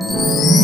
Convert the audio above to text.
嗯。